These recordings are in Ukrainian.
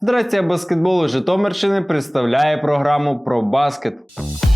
Федерація баскетболу Житомирщини представляє програму про баскет. –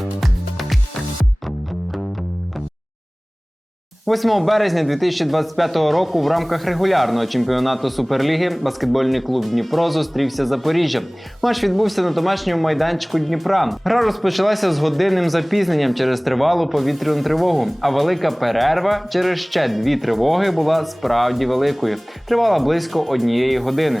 8 березня 2025 року в рамках регулярного чемпіонату Суперліги баскетбольний клуб Дніпро зустрівся з Запоріжжям. Матч відбувся на домашньому майданчику Дніпра. Гра розпочалася з годинним запізненням через тривалу повітряну тривогу. А велика перерва через ще дві тривоги була справді великою. Тривала близько однієї години.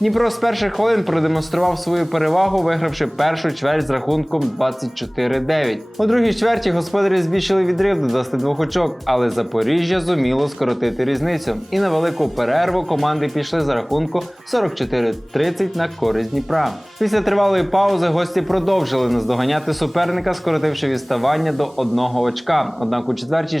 Дніпро з перших хвилин продемонстрував свою перевагу, вигравши першу чверть з рахунком 24-9. У другій чверті господарі збільшили відрив до 22 очок, але Запоріжжя зуміло скоротити різницю. І на велику перерву команди пішли за рахунку 44-30 на користь Дніпра. Після тривалої паузи гості продовжили наздоганяти суперника, скоротивши відставання до одного очка. Однак у четвертій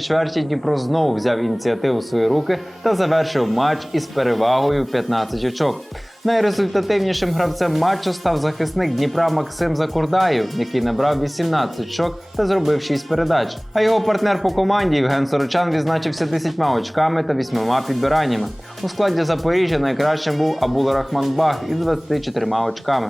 чверті Дніпро знову взяв ініціативу в свої руки та завершив матч із перевагою в 15 очок. Найрезультативнішим гравцем матчу став захисник Дніпра Максим Закурдаєв, який набрав 18 очок та зробив 6 передач. А його партнер по команді Євген Сорочан відзначився 10 очками та 8 підбираннями. У складі Запоріжжя найкращим був Абул Рахманбах із 24 очками.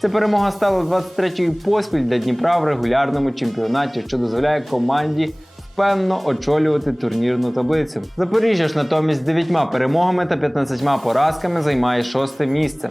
Ця перемога стала 23-ю поспіль для Дніпра в регулярному чемпіонаті, що дозволяє команді впевнено очолювати турнірну таблицю. Запоріжжя ж натомість з 9 перемогами та 15 поразками займає шосте місце.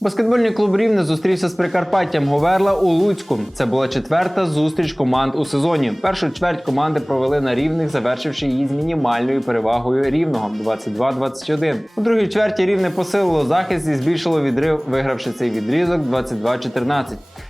Баскетбольний клуб Рівне зустрівся з Прикарпаттям Говерла у Луцьку. Це була четверта зустріч команд у сезоні. Першу чверть команди провели на рівних, завершивши її з мінімальною перевагою рівного 22-21. У другій чверті рівне посилило захист і збільшило відрив, вигравши цей відрізок 22-14.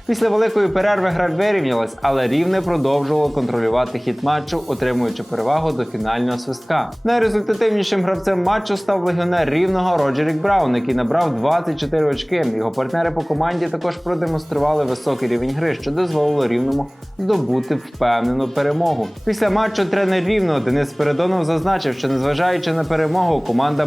Після великої перерви гра вирівнялась, але рівне продовжувало контролювати хід матчу, отримуючи перевагу до фінального свистка. Найрезультативнішим гравцем матчу став легіонер рівного Роджерік Браун, який набрав 24 очки. Його партнери по команді також продемонстрували високий рівень гри, що дозволило рівному здобути впевнену перемогу. Після матчу тренер рівного Денис Передонов зазначив, що незважаючи на перемогу, команда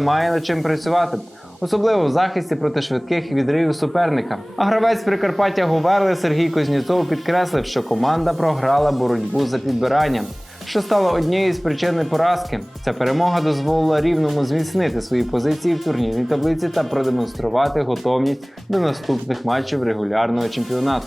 має над чим працювати. Особливо в захисті проти швидких відривів суперника. А гравець Прикарпаття Говерли Сергій Кузнєцов підкреслив, що команда програла боротьбу за підбиранням, що стало однією з причин поразки. Ця перемога дозволила рівному зміцнити свої позиції в турнірній таблиці та продемонструвати готовність до наступних матчів регулярного чемпіонату.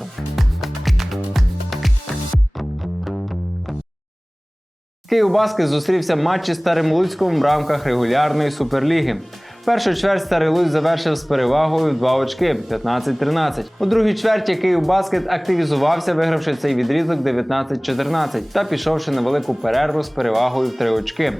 Київбаскет зустрівся в матчі з Старим Луцьком в рамках регулярної суперліги. Першу чверть Старий Луць завершив з перевагою в 2 очки 15-13. У другій чверті Київбаскет активізувався, вигравши цей відрізок 19-14 та пішовши на велику перерву з перевагою в 3 очки.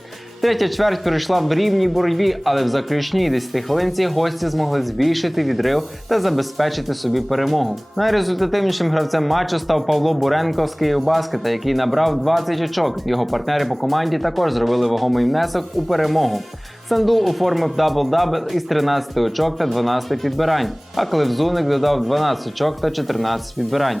Третя чверть пройшла в рівній боротьбі, але в заключній 10 хвилинці гості змогли збільшити відрив та забезпечити собі перемогу. Найрезультативнішим гравцем матчу став Павло Буренко з Київбаскета, який набрав 20 очок. Його партнери по команді також зробили вагомий внесок у перемогу. Сандул оформив дабл-дабл із 13 очок та 12 підбирань, а Клевзуник додав 12 очок та 14 підбирань.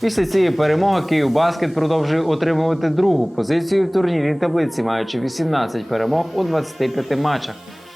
Після цієї перемоги Київбаскет продовжує отримувати другу позицію в турнірній таблиці, маючи 18 перемог у 25 матчах.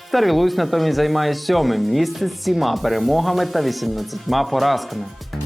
Старий Луць натомість займає сьоме місце з 7 перемогами та 18 поразками. –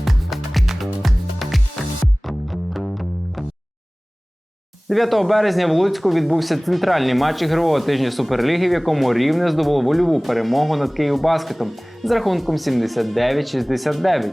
9 березня в Луцьку відбувся центральний матч ігрового тижня Суперліги, в якому рівне здобуло вольову перемогу над Київбаскетом з рахунком 79-69.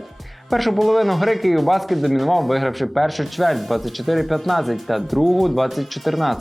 Першу половину гри Київбаскет домінував, вигравши першу чверть 24-15 та другу 20-14,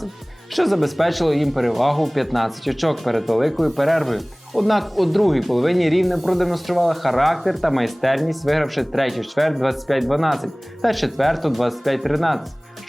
що забезпечило їм перевагу в 15 очок перед великою перервою. Однак у другій половині рівне продемонстрували характер та майстерність, вигравши третю чверть 25-12 та четверту 25-13,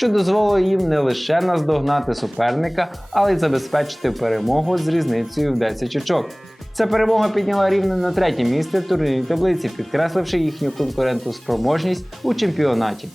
що дозволило їм не лише наздогнати суперника, але й забезпечити перемогу з різницею в 10 очок. Ця перемога підняла рівне на третє місце в турнірній таблиці, підкресливши їхню конкурентну спроможність у чемпіонаті.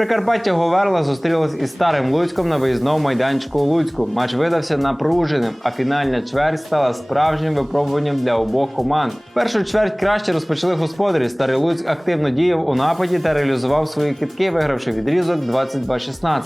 Прикарпаття Говерла зустрілась із старим Луцьком на виїзному майданчику у Луцьку. Матч видався напруженим, а фінальна чверть стала справжнім випробуванням для обох команд. Першу чверть краще розпочали господарі. Старий Луцьк активно діяв у нападі та реалізував свої китки, вигравши відрізок 22-16.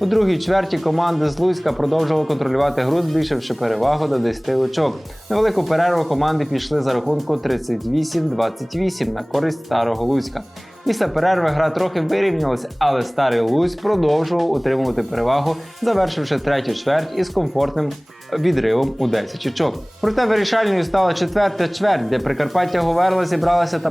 У другій чверті команди з Луцька продовжували контролювати гру, збільшивши перевагу до 10 очок. На велику перерву команди пішли за рахунку 38-28 на користь старого Луцька. Після перерви гра трохи вирівнялася, але старий Луць продовжував утримувати перевагу, завершивши третю чверть із комфортним відривом у 10 очок. Проте вирішальною стала четверта чверть, де Прикарпаття Говерла зібралася та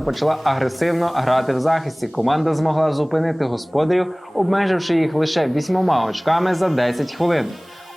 почала агресивно грати в захисті. Команда змогла зупинити господарів, обмеживши їх лише вісьмома очками за 10 хвилин.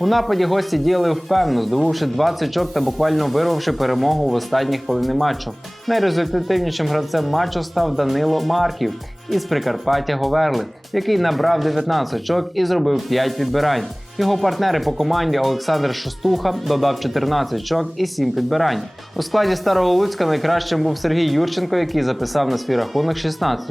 У нападі гості діяли впевнено, здобувши 20 очок та буквально вирвавши перемогу в останні хвилини матчу. Найрезультативнішим гравцем матчу став Данило Марків із Прикарпаття Говерли, який набрав 19 очок і зробив 5 підбирань. Його партнери по команді Олександр Шостуха додав 14 очок і 7 підбирань. У складі старого Луцька найкращим був Сергій Юрченко, який записав на свій рахунок 16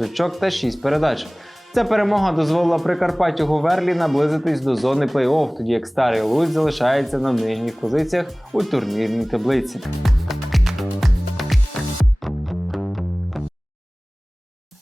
очок та 6 передач. Ця перемога дозволила Прикарпаттю Говерлі наблизитись до зони плей-офф, тоді як старий Луць залишається на нижніх позиціях у турнірній таблиці. –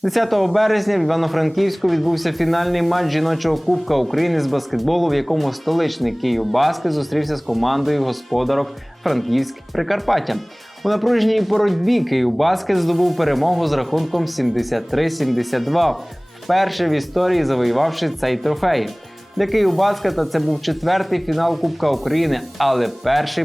10 березня в Івано-Франківську відбувся фінальний матч жіночого Кубка України з баскетболу, в якому столичний Київ Баскет зустрівся з командою господарок Франківськ Прикарпаття. У напруженій боротьбі Київ Баскет здобув перемогу з рахунком 73-72, вперше в історії завоювавши цей трофей. Для Київбаскета це був четвертий фінал Кубка України, але перший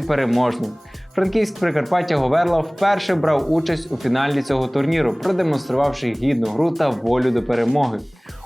переможний. Франківськ Прикарпаття Говерла вперше брав участь у фіналі цього турніру, продемонструвавши гідну гру та волю до перемоги.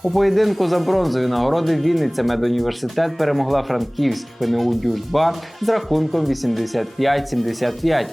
У поєдинку за бронзові нагороди Вінниця Медуніверситет перемогла Франківськ ПНУ Дюж 2 з рахунком 85-75.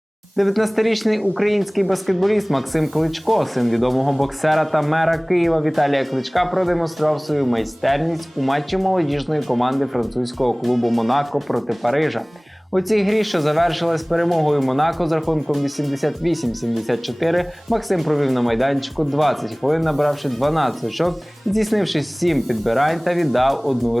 Дев'ятнадцятирічний український баскетболіст Максим Кличко, син відомого боксера та мера Києва Віталія Кличка, продемонстрував свою майстерність у матчі молодіжної команди французького клубу Монако проти Парижа. У цій грі, що завершилась перемогою Монако з рахунком 88-74, Максим провів на майданчику 20 хвилин, набравши 12 очок, здійснивши 7 підбирань та віддав одну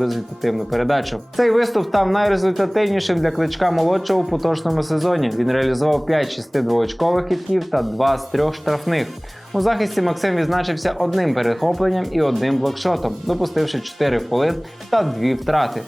результативну передачу. Цей виступ став найрезультативнішим для кличка молодшого у поточному сезоні. Він реалізував 5 6 двоочкових кітків та 2 з 3 штрафних. У захисті Максим відзначився одним перехопленням і одним блокшотом, допустивши 4 фоли та 2 втрати.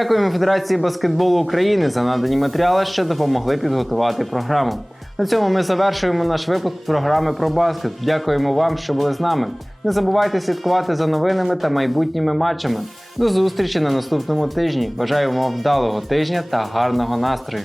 Дякуємо Федерації баскетболу України за надані матеріали, що допомогли підготувати програму. На цьому ми завершуємо наш випуск програми про баскет. Дякуємо вам, що були з нами. Не забувайте слідкувати за новинами та майбутніми матчами. До зустрічі на наступному тижні. Бажаємо вдалого тижня та гарного настрою.